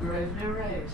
Grosvenor Road.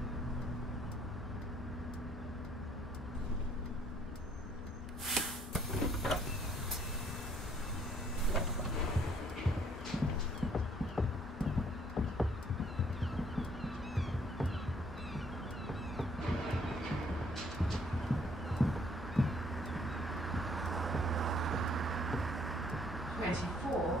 Twenty-four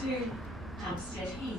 to Hampstead Heath.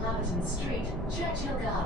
Claverton Street, Churchill Gardens.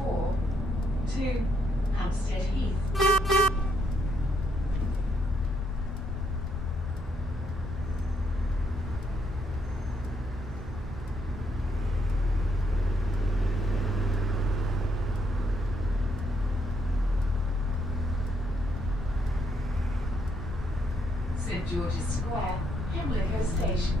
George's Square, Pimlico Station.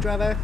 Driver.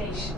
Station.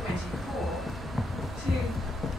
Twenty-four to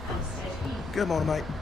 Hampstead Heath. Good morning, mate.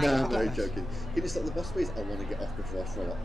No, like I'm very joking. Can you stop the bus, please? I want to get off before I throw up.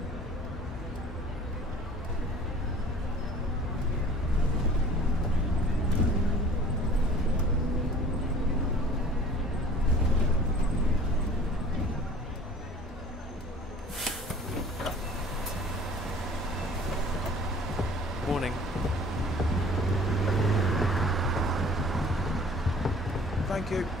You.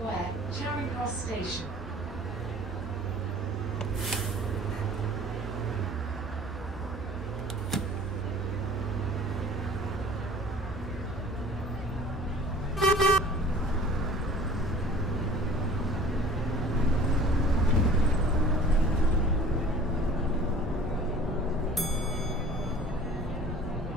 Square, Charing Cross Station.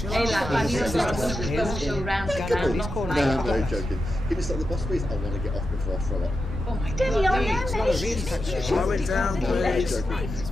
Hey, like, like, you know, like, don't go round and round, not No, I'm very joking. Can you stop the bus please? I want to get off before I throw up. Oh my Daddy, god, I'm dude. not It's not a really picture. Slow it down, please.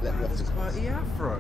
Let me off this bus. Party afro.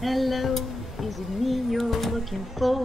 Hello, is it me you're looking for?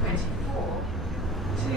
Twenty-four to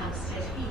Hampstead Heath.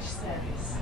Service.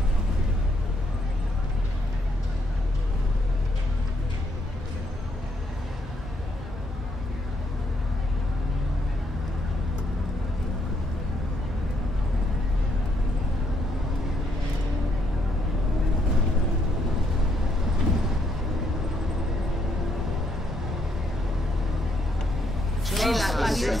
Boot.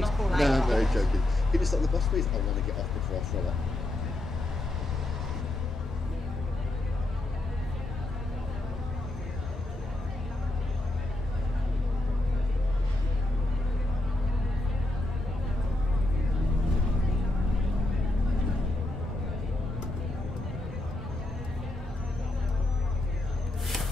Lockall No, I'm very joking. Can you stop the bus, please? I want to get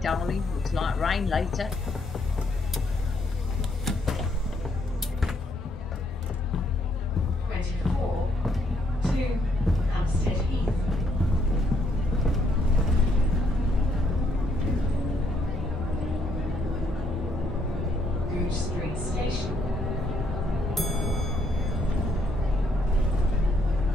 Darling. Looks like rain later.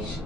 Street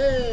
Hey!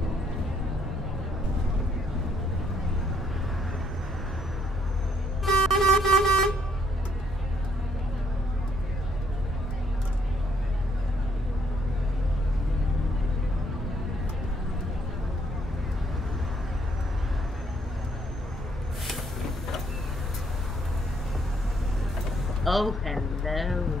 Oh, hello.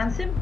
Ensim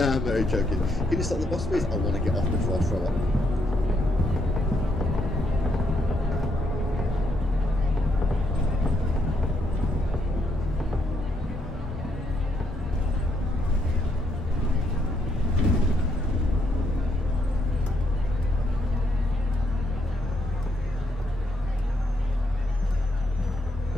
Nah, I'm very joking. Can you stop the bus, please? I want to get off before I throw up.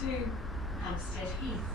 To Hampstead Heath.